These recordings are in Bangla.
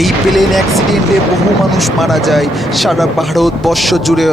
এই প্লেন অ্যাক্সিডেন্টে বহু মানুষ মারা যায়। সারা ভারতবর্ষ জুড়ে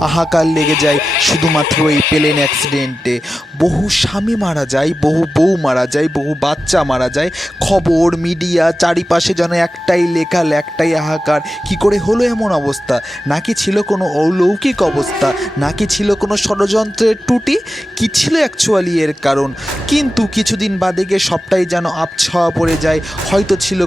হাহাকার লেগে যায় শুধুমাত্র এই প্লেন অ্যাক্সিডেন্টে। বহু স্বামী মারা যায়, বহু বউ মারা যায়, বহু বাচ্চা মারা যায়। খবর, মিডিয়া, চারিপাশে যেন একটাই লেখা একটাই হাহাকার। কি করে হলো এমন অবস্থা? নাকি ছিল কোনো অলৌকিক অবস্থা? নাকি ছিল কোনো ষড়যন্ত্রের ত্রুটি? কি ছিল অ্যাকচুয়ালি এর কারণ? কিন্তু কিছুদিন বাদে গিয়ে সবটাই যেন আবছাওয়া পড়ে যায়। হয়তো ছিল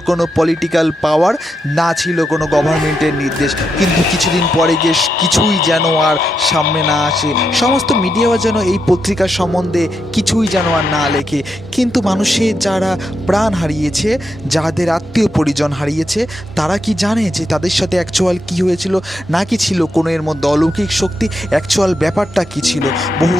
কোনো পলিটিক্যাল পাওয়ার না ছিল কোনো গভর্নমেন্টের নির্দেশ। কিন্তু কিছুদিন পরে গিয়ে কিছুই যেন আর সামনে না আসে। সমস্ত মিডিয়াও যেন এই পত্রিকার সম্বন্ধে কিছুই যেন আর না লেখে। কিন্তু মানুষের যারা প্রাণ হারিয়েছে, যাদের আত্মীয় পরিজন হারিয়েছে, তারা কি জানে যে তাদের সাথে অ্যাকচুয়াল কি হয়েছিল? না নাকি ছিল কোনো এর মধ্যে অলৌকিক শক্তি? অ্যাকচুয়াল ব্যাপারটা কি ছিল? বহু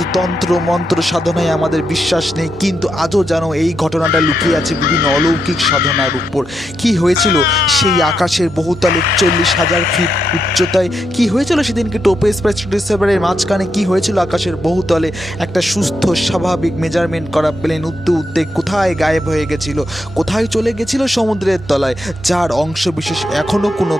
তন্ত্র, মন্ত্র সাধনায় আমাদের বিশ্বাস নেই, কিন্তু আজও যেন এই ঘটনাটা লুকিয়ে আছে বিভিন্ন অলৌকিক সাধনার উপর। কি হয়েছিল? সেই আকাশের বহুতলে চল্লিশ হাজার ফিট উচ্চতায়। কি হয়েছিল সেদিনকে টোপে স্পেসের মাঝখানে কি হয়েছিল আকাশের বহুতলে? একটা সুস্থ, স্বাভাবিক মেজারমেন্ট করা প্লেন উঠতে উঠতে কোথায় গায়েব হয়ে গেছিল? কোথায় চলে গেছিল সমুদ্রের তলায়? যার অংশ বিশেষ এখনও কোনো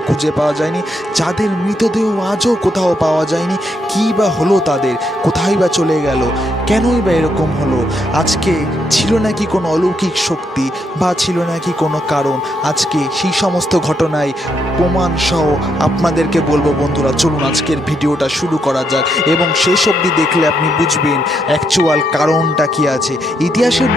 খুঁজে পাওয়া যায়নি। যাদের মৃতদেহ আজও কোথাও পাওয়া যায়নি, কী বা হলো তাদের? কোথায় বা চলে গেল? কেনই বা এরকম হলো? আজকে ছিল নাকি কোনো অলৌকিক শক্তি বা ছিল নাকি কোনো কারণ? আজকে সেই সমস্ত ঘটনায় প্রমাণ সহ আপনাদেরকে বলব বন্ধুরা, চলুন আজকের ভিডিওটা শুরু করা যাক এবং শেষ অবধি দেখলে আপনি বুঝবেন অ্যাকচুয়াল কারণটা কী আছে। ইতিহাসের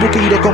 বুকে এরকম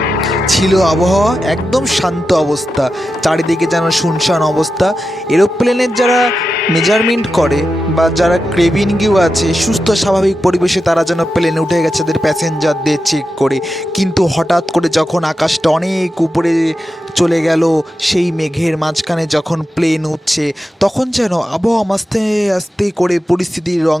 ছিল আবহাওয়া একদম শান্ত অবস্থা, চারিদিকে যেন শুনশান অবস্থা। এরোপ্লেনের যারা মেজারমেন্ট করে বা যারা ক্রেবিন গিউ আছে, সুস্থ স্বাভাবিক পরিবেশে তারা যেন প্লেনে উঠে গেছে, তাদের প্যাসেঞ্জারদের চেক করে। কিন্তু হঠাৎ করে যখন আকাশটা অনেক উপরে চলে গেল, সেই মেঘের মাঝখানে যখন প্লেন উঠছে, তখন যেন আবহাওয়া আস্তে আস্তে করে পরিস্থিতির রং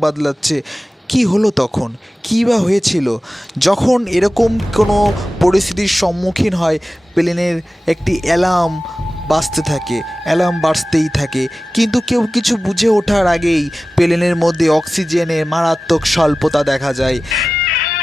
বদলাচ্ছে। কি হলো তখন? কী বা হয়েছিল? যখন এরকম কোনো পরিস্থিতির সম্মুখীন হয়, প্লেনের একটি অ্যালার্ম বাঁচতে থাকে, অ্যালার্ম বাড়তেই থাকে। কিন্তু কেউ কিছু বুঝে ওঠার আগেই প্লেনের মধ্যে অক্সিজেনের মারাত্মক স্বল্পতা দেখা যায়।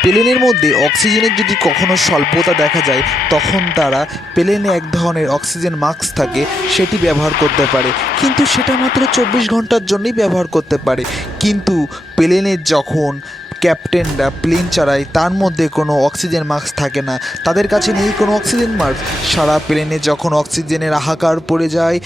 প্লেনের মধ্যে অক্সিজেনের যদি কখনো স্বল্পতা দেখা যায়, তখন তারা প্লেনে এক ধরনের অক্সিজেন মাস্ক থাকে, সেটি ব্যবহার করতে পারে। কিন্তু সেটা মাত্র চব্বিশ ঘণ্টার জন্যই ব্যবহার করতে পারে। কিন্তু প্লেনের যখন ক্যাপ্টেনরা প্লেন চালায়, তার মধ্যে কোনো অক্সিজেন মাস্ক থাকে না। তাদের কাছে নেই কোনো অক্সিজেন মাস্ক। সারা প্লেনে যখন অক্সিজেনের হাহাকার পড়ে যায়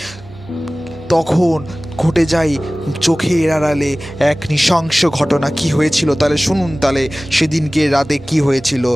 তখন ঘটে যায় চোখের আড়ালে এক নৃশংস ঘটনা। কি হয়েছিল? তাহলে শুনুন তাহলে সেদিনকে রাতে কি হয়েছিল?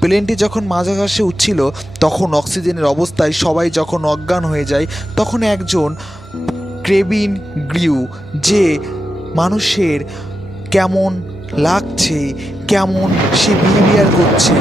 প্লেনটি যখন মাঝাঘাসে উঠছিল, তখন অক্সিজেনের অবস্থায় সবাই যখন অজ্ঞান হয়ে যায়, তখন একজন ক্রেবিন গ্রিউ, যে মানুষের কেমন লাগছে, কেমন সে বিহেভিয়ার করছে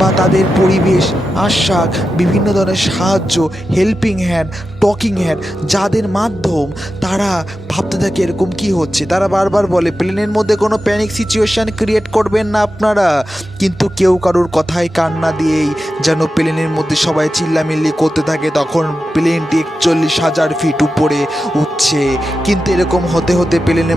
বা তাদের পরিবেশ আশ্বাস বিভিন্ন ধরনের সাহায্য হেল্পিং হ্যান্ড টকিং হ্যান্ড যাদের মাধ্যম তারা ভাবতে থাকে এরকম কি হচ্ছে। তারা বারবার বলে প্লেনের মধ্যে কোনো প্যানিক সিচুয়েশান ক্রিয়েট করবেন না আপনারা। কিন্তু কেউ কারোর কথায় কান্না দিয়েই যেন প্লেনের মধ্যে সবাই চিল্লামিল্লি করতে থাকে, তখন প্লেনটি একচল্লিশ হাজার ফিট উপরে উঠছে। কিন্তু এরকম হতে হতে প্লেনের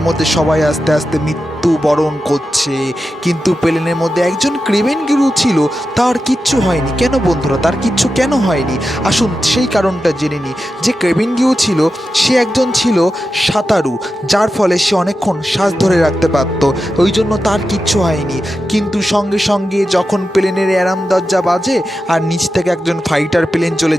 মধ্যে সবাই আস্তে আস্তে মৃত্যু বরণ করছে। কিন্তু প্লেনের মধ্যে একজন ক্রিমেন গিরু ছিল তার কিচ্ছু হয়নি। কেন বন্ধুরা, তার কিচ্ছু কেন হয়নি? আসুন সেই কারণটা জেনে নিই। যে কেবিন গিউ ছিল, সে একজন ছিল সাঁতারু, যার ফলে সে অনেকক্ষণ শ্বাস ধরে রাখতে পারত। ওই জন্য তার কিচ্ছু হয়নি। কিন্তু সঙ্গে সঙ্গে যখন প্লেনের অ্যারাম দরজা বাজে, আর নিচ থেকে একজন ফাইটার প্লেন চলে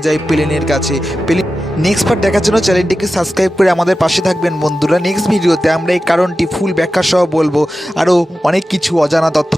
যায় প্লেনের কাছে। প্লেন নেক্সট পার্ট দেখার জন্য চ্যানেলটিকে সাবস্ক্রাইব করে আমাদের পাশে থাকবেন, বন্ধুরা। নেক্সট ভিডিওতে আমরা এই কারণটি ফুল ব্যাখ্যা সহ বলব। আরও অনেক কিছু অজানা তথ্য